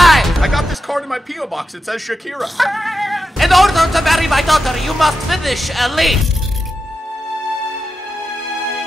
alive! I got this card in my P.O. box. It says Shakira. Ah! In order to marry my daughter, you must finish elite.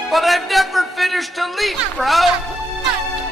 But I've never finished a leaf, bro.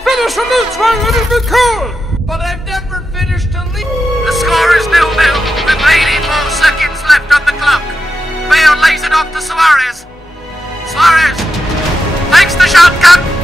Finish elite, right? It'll be cool. But I've never finished a leaf. The score is nil-nil, with 84 seconds left on the clock. Bale lays it off to Suarez. Suarez takes the shotgun.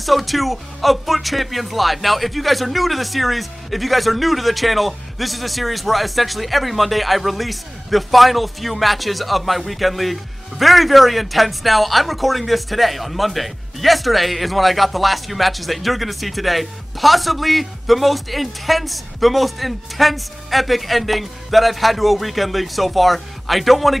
Episode 2 of FUT Champions Live. Now, if you guys are new to the series, if you guys are new to the channel, this is a series where essentially every Monday I release the final few matches of my weekend league. Very, very intense. Now, I'm recording this today on Monday. Yesterday is when I got the last few matches that you're gonna see today. Possibly the most intense, the most intense epic ending that I've had to a weekend league so far. I don't want to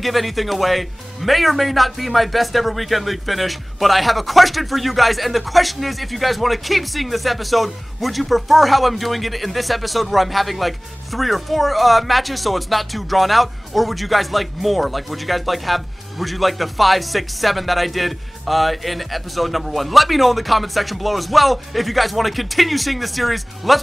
give anything away. May or may not be my best ever weekend league finish, but I have a question for you guys, and the question is if you guys want to keep seeing this episode, would you prefer how I'm doing it in this episode where I'm having like three or four uh, matches so it's not too drawn out, or would you guys like more? Like, would you guys like have, would you like the five, six, seven that I did uh, in episode number one? Let me know in the comment section below as well if you guys want to continue seeing this series. Let's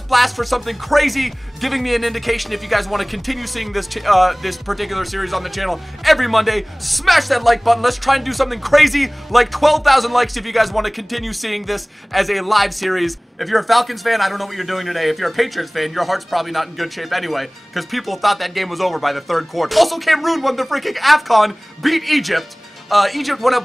blast for something crazy, giving me an indication if you guys want to continue seeing this uh, this particular series on the channel every Monday. Smash that like button. Let's try and do something crazy like 12,000 likes if you guys want to continue seeing this as a live series. If you're a Falcons fan, I don't know what you're doing today. If you're a Patriots fan, your heart's probably not in good shape anyway, because people thought that game was over by the third quarter. Also, Cameroon won the freaking AFCON, beat Egypt. Uh, Egypt went up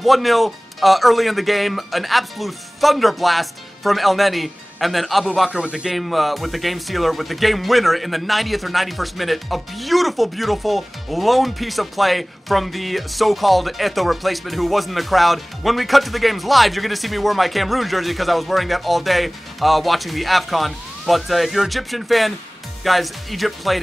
1-0 uh, early in the game, an absolute thunder blast from Elneny, and then Aboubakar with the game uh, with the game sealer with the game winner in the 90th or 91st minute. A beautiful, beautiful lone piece of play from the so-called Eto'o replacement who was in the crowd. When we cut to the games live, you're gonna see me wear my Cameroon jersey because I was wearing that all day uh, watching the AFCON. But uh, if you're an Egyptian fan, guys, Egypt played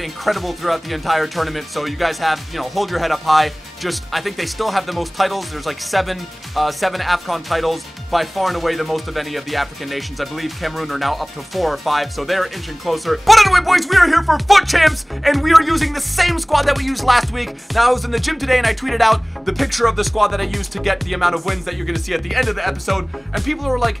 incredible throughout the entire tournament. So you guys have, you know, hold your head up high. Just, I think they still have the most titles. There's like seven, uh, seven AFCON titles, by far and away the most of any of the African nations. I believe Cameroon are now up to four or five, so they're inching closer. But anyway, boys, we are here for FUT Champs, and we are using the same squad that we used last week. Now, I was in the gym today, and I tweeted out the picture of the squad that I used to get the amount of wins that you're going to see at the end of the episode, and people were like,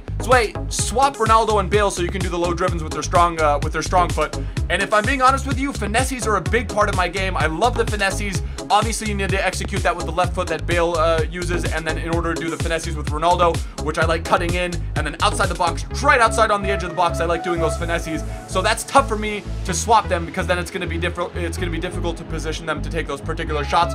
Sway, swap Ronaldo and Bale so you can do the low drivens with their strong, uh, with their strong foot. And if I'm being honest with you, finesses are a big part of my game. I love the finesses. Obviously, you need to execute that with the left foot that Bale uh, uses, and then in order to do the finesses with Ronaldo, which I like cutting in, and then outside the box, right outside on the edge of the box, I like doing those finesses. So that's tough for me to swap them because then it's going to be difficult. It's to be difficult to position them to take those particular shots.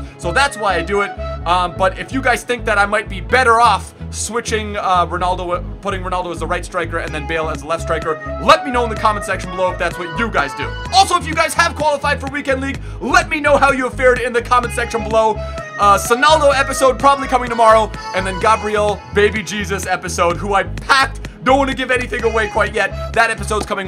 So that's why I do it. Um, but if you guys think that I might be better off switching uh, Ronaldo, putting Ronaldo as the right striker and then Bale as the left striker, let me know in the comment section below if that's what you guys do. Also, if you guys have qualified for Weekend League, let me know how you have fared in the comment section below. Uh, Sonaldo episode probably coming tomorrow, and then Gabriel Baby Jesus episode, who I packed. Don't want to give anything away quite yet. That episode's coming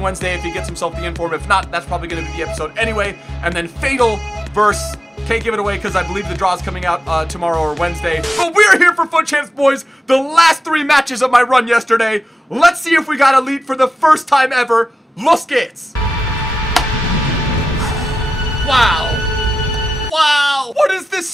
Wednesday if he gets himself the inform. If not, that's probably going to be the episode anyway. And then Fatal verse can't give it away because I believe the draw's coming out uh, tomorrow or Wednesday. But we're here for FUT Champs, boys. The last three matches of my run yesterday. Let's see if we got elite for the first time ever. Los Gates. Wow. Wow. What is this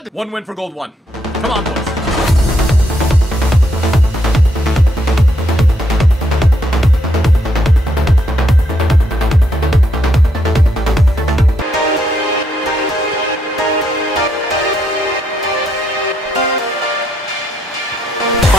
squad? One win for gold one. Come on, boys.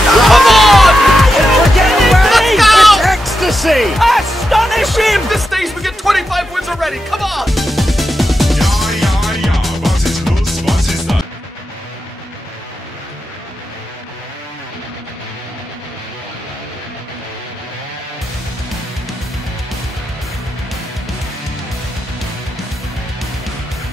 Come on! Let's go! Ecstasy. Astonish him! If this stays, we get 25 wins already. Come on!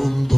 Oh,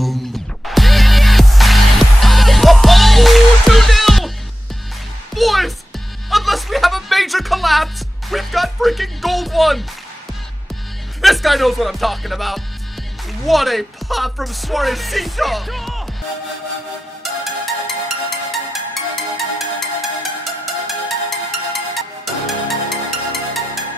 2-0! Boys, unless we have a major collapse, we've got freaking gold one! This guy knows what I'm talking about. What a pop from Suarezito! I'm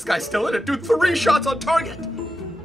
this guy's still in it. Dude, three shots on target.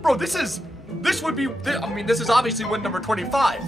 Bro, this is, this would be, I mean, this is obviously win number 25.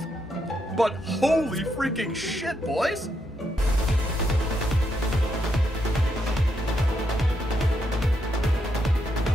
But holy freaking shit, boys.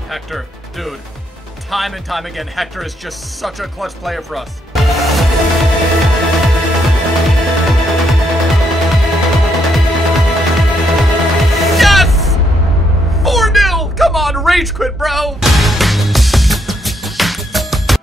Hector, dude, time and time again, Hector is just such a clutch player for us. 4-0! Come on, rage quit, bro!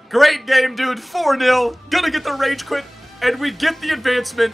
Great game, dude. 4-0. Gonna get the rage quit, and we get the advancement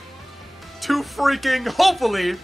to freaking, hopefully,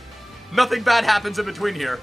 nothing bad happens in between here.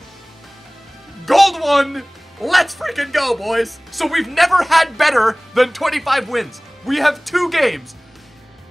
Gold one! Let's freaking go, boys! So we've never had better than 25 wins. We have two games.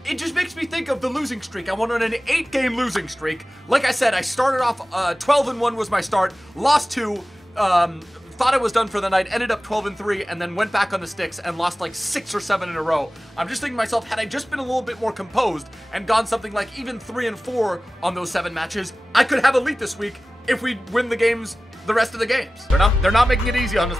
It just makes me think of the losing streak. I went on an eight-game losing streak. Like I said, I started off uh, 12 and one was my start, lost two, um, thought I was done for the night, ended up 12 and three, and then went back on the sticks and lost like six or seven in a row. I'm just thinking to myself, had I just been a little bit more composed and gone something like even three and four on those seven matches, I could have elite this week if we win the games, the rest of the games. They're not, they're not making it easy on us,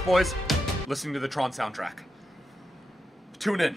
boys. Listening to the Tron soundtrack. Tune in.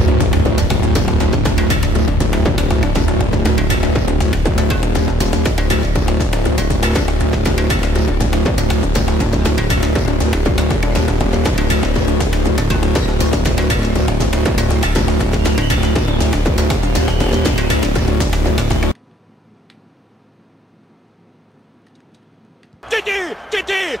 Didi! Didi!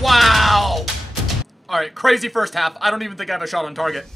Wow! Alright, crazy first half. I don't even think I have a shot on target.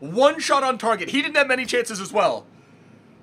One shot on target. He didn't have many chances as well.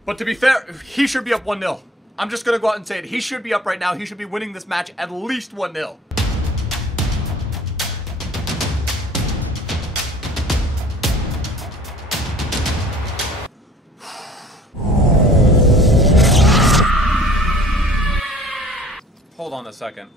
But to be fair, he should be up 1-0. I'm just going to go out and say it. He should be up right now. He should be winning this match at least 1-0. Hold on a second.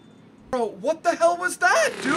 Bro, what the hell was that, dude?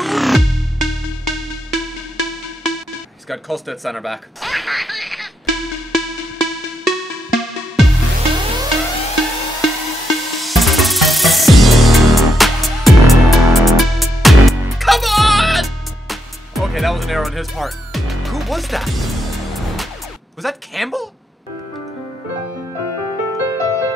He's got Costa at center back. Come on! Okay, that was an error on his part. Who was that? Was that Campbell?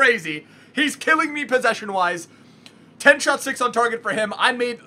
Crazy. He's killing me possession-wise. 10 shots, 6 on target for him. I made...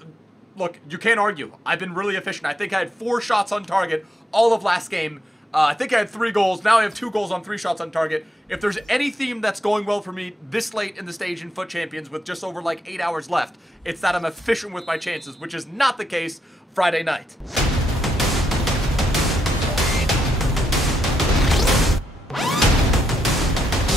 Look, you can't argue. I've been really efficient. I think I had 4 shots on target all of last game. Uh, I think I had 3 goals. Now I have 2 goals on 3 shots on target. If there's any theme that's going well for me this late in the stage in FUT Champions with just over like 8 hours left, it's that I'm efficient with my chances, which is not the case Friday night.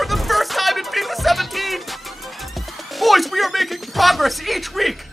For the first time in FIFA 17! Boys, we are making progress each week.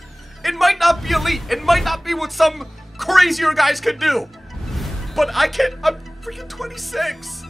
It might not be elite. It might not be what some crazier guys could do. But I can't, I'm freaking 26.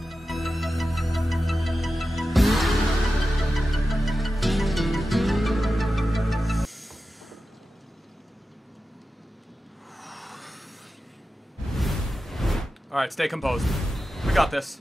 All right, stay composed. We got this.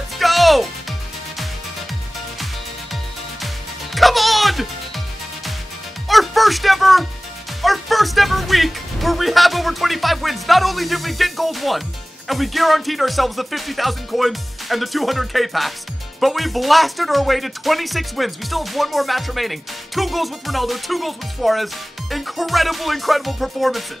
Guaranteed ourselves the 50,000 coins and the 200k packs, but we blasted our way to 26 wins. We still have one more match remaining. Two goals with Ronaldo, two goals with Suarez. Incredible, incredible performances.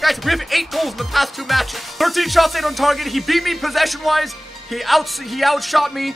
Guys, we have eight goals in the past two matches. 13 shots, eight on target. He beat me possession-wise. He out he outshot me,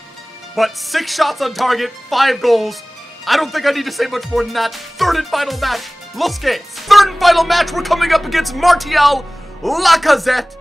but six shots on target, five goals. I don't think I need to say much more than that. Third and final match, Los Gates. Third and final match, we're coming up against Martial Lacazette.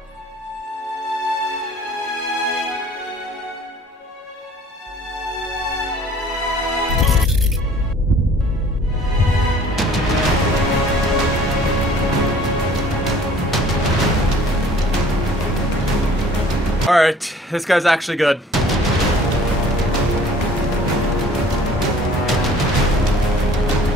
This guy's actually good.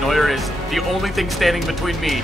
Neuer is the only thing standing between me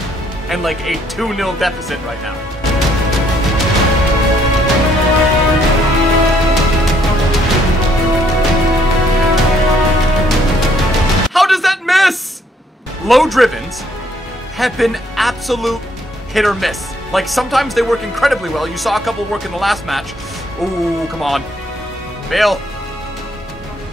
and like a 2-0 deficit right now. How does that miss? Low drivens have been absolute hit or miss. Like sometimes they work incredibly well. You saw a couple work in the last match. Ooh, come on. Bale.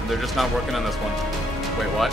And they're just not working on this one. Wait, what?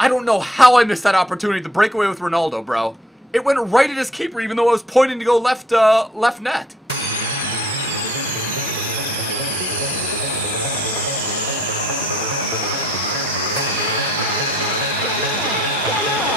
I don't know how I missed that opportunity to break away with Ronaldo, bro. It went right at his keeper even though I was pointing to go left uh left net.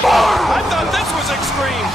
I thought this was extreme.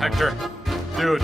Hector. Dude.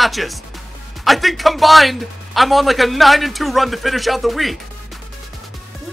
Matches. I think combined, I'm on like a 9 and 2 run to finish out the week.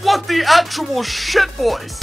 What the actual shit, boys?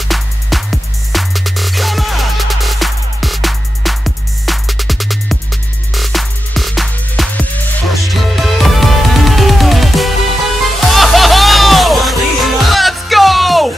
Oh! Let's go!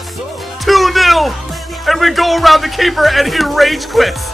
2-0! And we go around the keeper and he rage quits.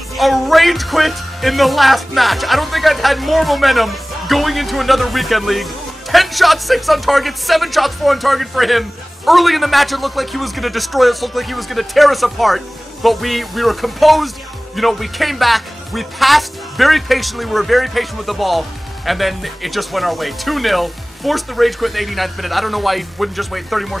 A rage quit in the last match. I don't think I've had more momentum going into another weekend league. 10 shots, 6 on target, 7 shots, 4 on target for him. Early in the match, it looked like he was going to destroy us, looked like he was going to tear us apart. But we, we were composed. You know, we came back. We passed very patiently. We were very patient with the ball. And then it just went our way. 2-0. Forced the rage quit in the 89th minute. I don't know why he wouldn't just wait 30 more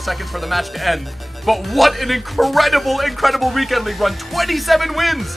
seconds for the match to end. But what an incredible, incredible weekend league run. 27 wins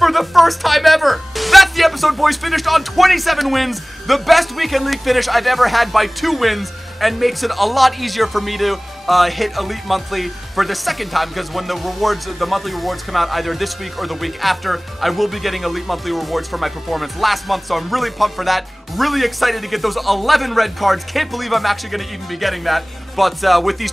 for the first time ever. That's the episode, boys. Finished on 27 wins. The best weekend league finish I've ever had by two wins and makes it a lot easier for me to uh, hit Elite Monthly for the second time because when the rewards, the monthly rewards come out either this week or the week after, I will be getting Elite Monthly rewards for my performance last month, so I'm really pumped for that. Really excited to get those 11 red cards. Can't believe I'm actually going to even be getting that. But uh, with these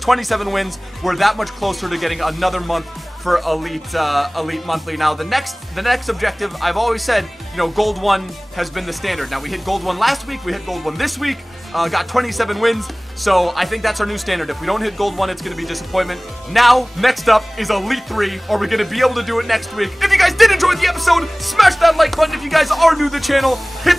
27 wins, we're that much closer to getting another month for elite uh, elite monthly. Now the next the next objective I've always said you know gold one has been the standard. Now we hit gold one last week, we hit gold one this week. uh, got 27 wins. So I think that's our new standard. If we don't hit gold one, it's going to be disappointment. Now, next up is Elite 3. Are we going to be able to do it next week? If you guys did enjoy the episode, smash that like button. If you guys are new to the channel, hit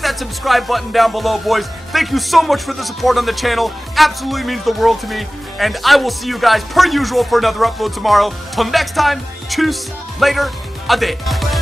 that subscribe button down below, boys. Thank you so much for the support on the channel. Absolutely means the world to me. And I will see you guys per usual for another upload tomorrow. Till next time, tschüss, later, ade.